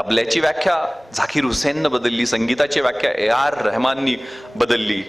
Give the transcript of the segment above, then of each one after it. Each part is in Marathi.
तबल्याची व्याख्या झाकीर हुसेननं बदलली संगीताची व्याख्या ए आर रहमाननी बदलली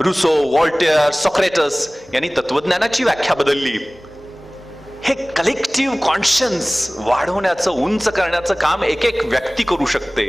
रुसो वॉल्टेअर सॉक्रेटस यांनी तत्वज्ञानाची व्याख्या बदलली. हे कलेक्टिव्ह कॉन्शियन्स वाढवण्याचं उंच करण्याचं काम एक एक व्यक्ती करू शकते.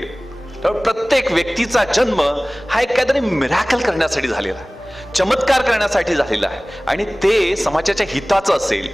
तर प्रत्येक व्यक्तीचा जन्म हा एक काहीतरी मिराकल करण्यासाठी झालेला आहे चमत्कार करण्यासाठी झालेला आहे. आणि ते समाजाच्या हिताचं असेल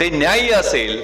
ते न्याय्य असेल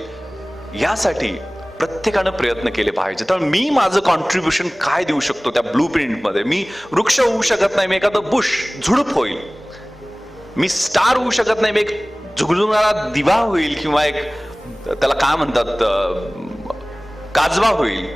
यासाठी प्रत्येकानं प्रयत्न केले पाहिजे. तर मी माझं कॉन्ट्रीब्युशन काय देऊ शकतो त्या ब्लू प्रिंटमध्ये मी वृक्ष होऊ शकत नाही मी एखादं बुश झुडूप होईल. मी स्टार होऊ शकत नाही मी एक झुगझुगणारा दिवा होईल किंवा एक त्याला काय म्हणतात काजवा होईल.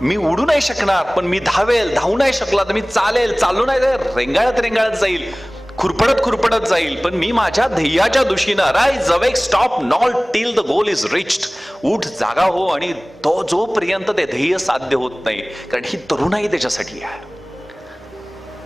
मी उडू नाही शकणार पण मी धावेल धावू नाही शकला तर मी चालेल चालू नाही तर रेंगाळत रेंगाळत जाईल. खुरपडत खुरपडत जाईल पण मी माझ्या ध्येयाच्या दुशीनं arise awake stop not till the goal is reached उठ जागा हो आणि तो जोपर्यंत ते ध्येय साध्य होत नाही कारण ही तरुणाई त्याच्यासाठी आहे.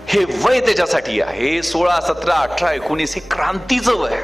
हे वय त्याच्यासाठी आहे सोळा सतरा अठरा एकोणीस हे क्रांतीचं वय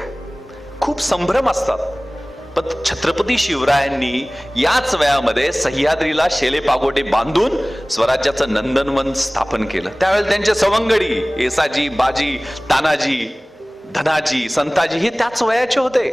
खूप संभ्रम असतात. पण छत्रपती शिवरायांनी याच वयामध्ये सह्याद्रीला शेले पागोटे बांधून स्वराज्याचं नंदनवन स्थापन केलं. त्यावेळेला त्यांचे सवंगडी येसाजी बाजी तानाजी धनाजी संताजी हे त्याच वयाचे होते.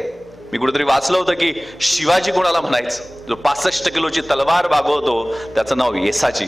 मी कुठेतरी वाचलं होतं की शिवाजी कोणाला म्हणायचं? जो पासष्ट किलोची तलवार बागवतो त्याचं नाव येसाजी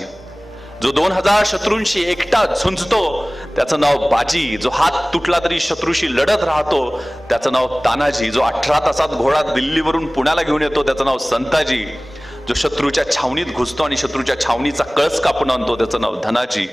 जो दोन हजार शत्रूंशी एकटा झुंजतो त्याचं नाव बाजी जो हात तुटला तरी शत्रूशी लढत राहतो त्याचं नाव तानाजी जो अठरा तासात घोडा दिल्लीवरून पुण्याला घेऊन येतो त्याचं नाव संताजी. जो शत्रूच्या छावणीत घुसतो आणि शत्रूच्या छावणीचा कळस कापून आणतो त्याचं नाव धनाजी.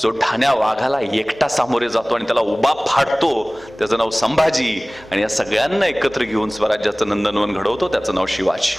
जो ठाण्या वाघाला एकटा सामोरे जातो आणि त्याला उभा फाडतो त्याचं नाव संभाजी. आणि या सगळ्यांना एकत्र घेऊन स्वराज्याचं नंदनवन घडवतो त्याचं नाव शिवाजी.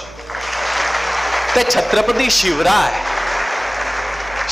त्या छत्रपती शिवराय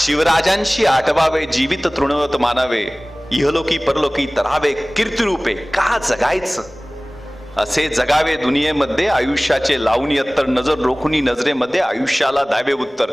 शिवराजांशी आटवावे जीवित तृणवत मानावे इहलोकी परलोकी तरावे कीर्तिरूपे का जगायचं? असे जगावे दुनियेमध्ये आयुष्याचे लावणी अत्तर नजर रोखुनी नजरेमध्ये आयुष्याला दावे उत्तर.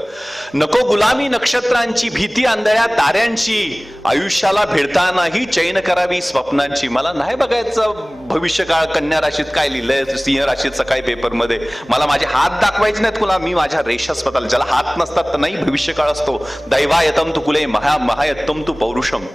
नको गुलामी नक्षत्रांची भीती आंधळ्या ताऱ्यांची. आयुष्याला भिडतानाही चैन करावी स्वप्नांची. मला नाही बघायचं भविष्य काळ कन्या राशीत काय लिहिलंय सिंह राशीत सकाळी पेपरमध्ये मला माझे हात दाखवायचे नाहीत कुणा मी माझ्या रेषा स्वतःला. ज्याला हात नसतात तर नाही भविष्य काळ असतो. दैवायतम तू कुले महा महायत्तम तू पौरुषम.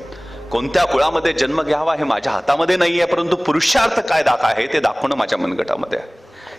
कोणत्या कुळामध्ये जन्म घ्यावा हे माझ्या हातामध्ये नाही आहे परंतु पुरुषार्थ काय दाखा आहे ते दाखवणं माझ्या मनगटामध्ये आहे.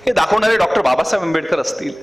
हे दाखवणारे डॉक्टर बाबासाहेब आंबेडकर असतील.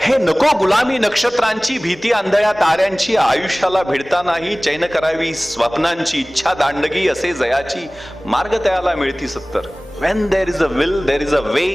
हे नको गुलामी नक्षत्रांची भीती आंधळ्या ताऱ्यांची आयुष्याला भिडतानाही चैन करावी स्वप्नांची इच्छा दांडगी असे जयाची मार्ग त्याला मिळती सत्तर. When there is a will there is a way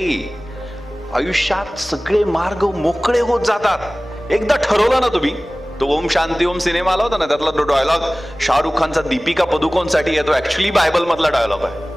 आयुष्यात सगळे मार्ग मोकळे होत जातात. एकदा ठरवलं ना तुम्ही तो ओम शांती ओम सिनेमा आला होता ना त्यातला तो डायलॉग शाहरुख खानचा दीपिका पदुकोणसाठी आहे तो ऍक्च्युली बायबल मधला डायलॉग आहे.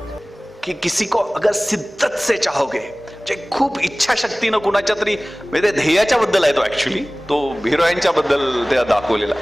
कि किसी को अगर सिद्धत से चाहोगे जे खूप इच्छाशक्तीनं कुणाच्या तरी म्हणजे ध्येयाच्या बद्दल आहे तो ऍक्च्युली तो हिरोईनच्या बद्दल ते दाखवलेला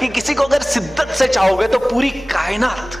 की किसी को अगर सिद्धत से चाहोगे तो पुरी कायनात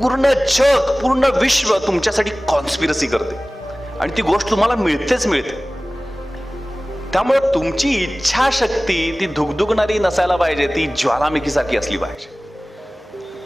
पूर्ण जग पूर्ण विश्व तुमच्यासाठी कॉन्स्पिरसी करते. आणि ती गोष्ट तुम्हाला मिळतेच मिळते. त्यामुळे तुमची इच्छाशक्ती ती धुगधुगणारी नसायला पाहिजे ती ज्वालामुखीसारखी असली पाहिजे.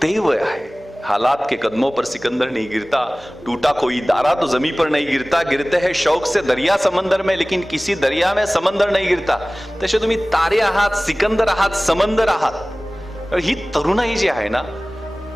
ते वय आहे. हालात के कदमों पर सिकंदर नहीं गिरता टूटा कोई दारा तो जमी पर नहीं गिरता गिरते हैं शौक से दरिया समंदर में लेकिन किसी दरिया में समंदर नहीं गिरता। तसे तुम्ही तारे आहात सिकंदर आहात समंदर आहात। ही तरुणाई जी आहे ना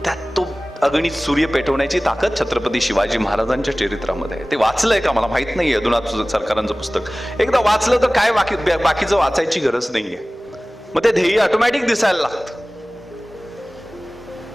त्यात तो अगणित सूर्य पेटवण्याची ताकद छत्रपती शिवाजी महाराजांच्या चरित्रामध्ये आहे. ते वाचलंय का? मला माहीत नाहीये. अधुनाथ सरकारांचं पुस्तक. एकदा वाचलं तर काय बाकी बाकीचं वाचायची गरज नाहीये. मग ते ध्येय ऑटोमॅटिक दिसायला लागतं.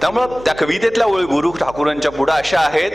त्यामुळं त्या कवितेतल्या ओळी गुरु ठाकूरांच्या पुढे अशा आहेत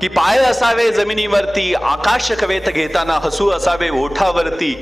की पाय असावे जमिनीवरती आकाश कवेत घेताना हसू असावे ओठावरती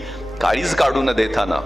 काळीज काढून देताना.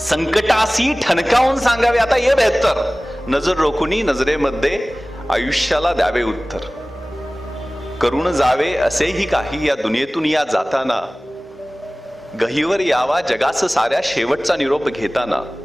संकटासी ठणकावून सांगावे. आता ये बेहतर नजर रोखुनी नजरेमध्ये आयुष्याला द्यावे उत्तर. करून जावे असेही काही या दुनियेतून या जाताना गहीवर यावा जगास साऱ्या शेवटचा निरोप घेताना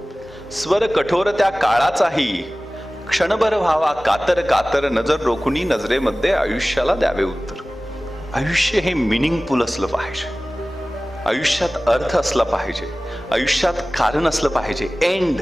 स्वर कठोर त्या काळाचाही क्षणभर व्हावा कातर कातर नजर रोखुनी नजरेमध्ये आयुष्याला द्यावे उत्तर. आयुष्य हे मिनिंगफुल असलं पाहिजे. आयुष्यात अर्थ असला पाहिजे. आयुष्यात कारण असलं पाहिजे. एंड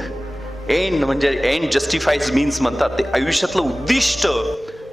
एंड म्हणजे एंड जस्टिफाईज मीन्स म्हणतात ते आयुष्यातलं उद्दिष्ट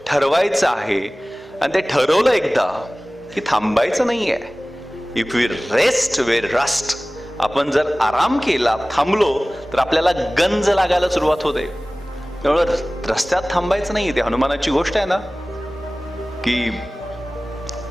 ठरवायचं आहे. आणि ते ठरवलं एकदा की थांबायचं नाहीये. If we rest we rust आपण जर आराम केला थांबलो तर आपल्याला गंज लागायला सुरुवात होते. त्यामुळं रस्त्यात थांबायचं नाही ते हनुमानाची गोष्ट आहे ना की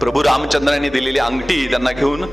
प्रभू रामचंद्रांनी दिलेली अंगठी त्यांना घेऊन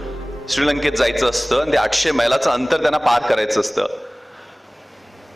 श्रीलंकेत जायचं असतं आणि ते आठशे मैलाचं अंतर त्यांना पार करायचं असतं.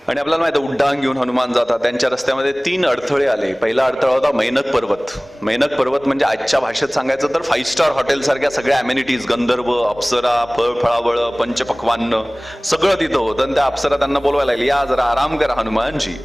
आणि आपल्याला माहिती उड्डाण घेऊन हनुमान जातात. त्यांच्या रस्त्यामध्ये तीन अडथळे आले. पहिला अडथळा होता मैनक पर्वत. मैनक पर्वत म्हणजे आजच्या भाषेत सांगायचं तर फाईव्ह स्टार हॉटेल सारख्या सगळ्या अमेनिटीज गंधर्व अप्सरा फळ फळावळ पंचपक्वान्न सगळं तिथं होतं. आणि त्या अप्सरा त्यांना बोलवायला लागली या जरा आराम करा हनुमानजी.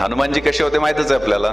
हनुमानजी कसे होते माहितच आहे आपल्याला?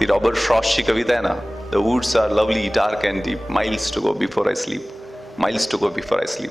ती रॉबर्ट फ्रॉस्टची कविता आहे ना the woods are lovely dark and deep miles to go before I sleep miles to go before I sleep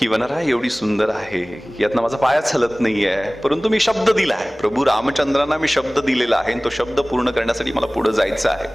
ही वनरा एवढी सुंदर आहे यातनं माझा पायाच हलत नाही आहे परंतु मी शब्द दिला आहे. प्रभू रामचंद्रांना मी शब्द दिलेला आहे आणि तो शब्द पूर्ण करण्यासाठी मला पुढे जायचं आहे.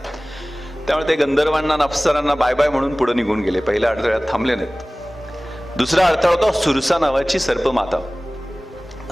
त्यामुळे ते गंधर्वांना आणि अप्सरांना बाय बाय म्हणून पुढे निघून गेले. पहिल्या अडथळ्यात थांबले नाहीत. दुसरा अडथळा होता सुरसा नावाची सर्पमाता.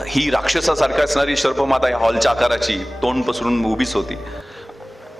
ही राक्षसासारखी असणारी सर्पमाता या हॉलच्या आकाराची तोंड पसरून उभीच होती.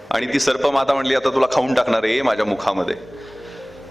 आणि ती सर्पमाता म्हणली आता तुला खाऊन टाकणार आहे माझ्या मुखामध्ये.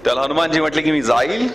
त्याला हनुमानजी म्हटले की मी जाईल.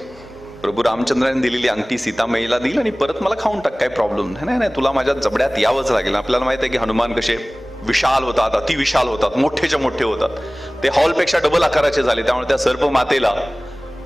प्रभू रामचंद्राने दिलेली अंगठी सीतामयीला देईल आणि परत मला खाऊन टाक काय प्रॉब्लेम नाही. नाही नाही तुला माझ्या जबड्यात यावंच लागेल. आपल्याला माहीत आहे की हनुमान कसे विशाल होतात अतिविशाल होतात मोठेच्या मोठे होतात. ते हॉलपेक्षा डबल आकाराचे झाले. त्यामुळे त्या सर्प मातेला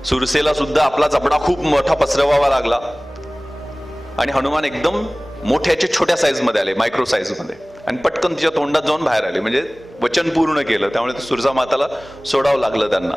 सुरसेला सुद्धा आपला जबडा खूप मोठा पसरवावा लागला. आणि हनुमान एकदम मोठ्याचे छोट्या साईजमध्ये आले मायक्रो साईजमध्ये. आणि पटकन तिच्या तोंडात जाऊन बाहेर आले. म्हणजे वचन पूर्ण केलं. त्यामुळे ते सुरजा माताला सोडावं लागलं त्यांना.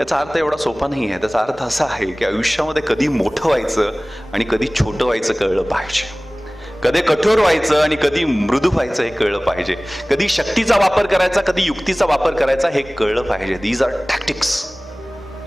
याचा अर्थ एवढा सोपा नाही आहे. त्याचा अर्थ असा आहे की आयुष्यामध्ये कधी मोठं व्हायचं आणि कधी छोटं व्हायचं कळलं पाहिजे. कधी कठोर व्हायचं आणि कधी मृदू व्हायचं हे कळलं पाहिजे. कधी शक्तीचा वापर करायचा कधी युक्तीचा वापर करायचा हे कळलं पाहिजे. दीज आर टॅक्टिक्स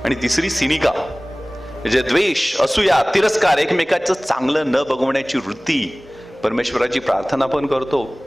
आणि तिसरी सिनिका म्हणजे द्वेष असूया तिरस्कार एकमेकाचं चांगलं न बघवण्याची वृत्ती परमेश्वराची प्रार्थना पण करतो.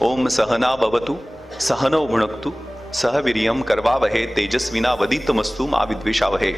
ओम सहना भवतु सहनौ भुणक्तु सहवीर्यम करवावहे तेजस्विना वदितमस्तु मा विद्वेषावहे।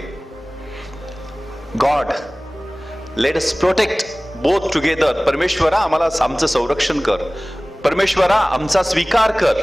God let us protect both together परमेश्वरा आम्हाला आमचं संरक्षण कर. परमेश्वरा आमचा स्वीकार कर.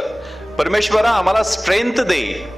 परमेश्वरा आम्हाला स्ट्रेंथ दे.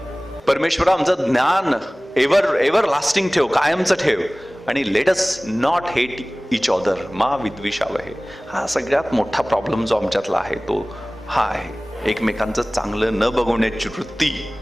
परमेश्वरा आमचं ज्ञान एव्हर एव्हर लास्टिंग ठेव कायमचं ठेव. आणि let us not hate each other मा विद्विषावहे. हा सगळ्यात मोठा प्रॉब्लेम जो आमच्यातला आहे तो हा आहे. एकमेकांचं चांगलं न बघवण्याची वृत्ती.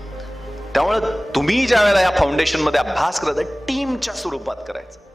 त्यामुळे तुम्ही ज्या वेळेला या फाउंडेशनमध्ये अभ्यास करत टीमच्या स्वरूपात करायचं.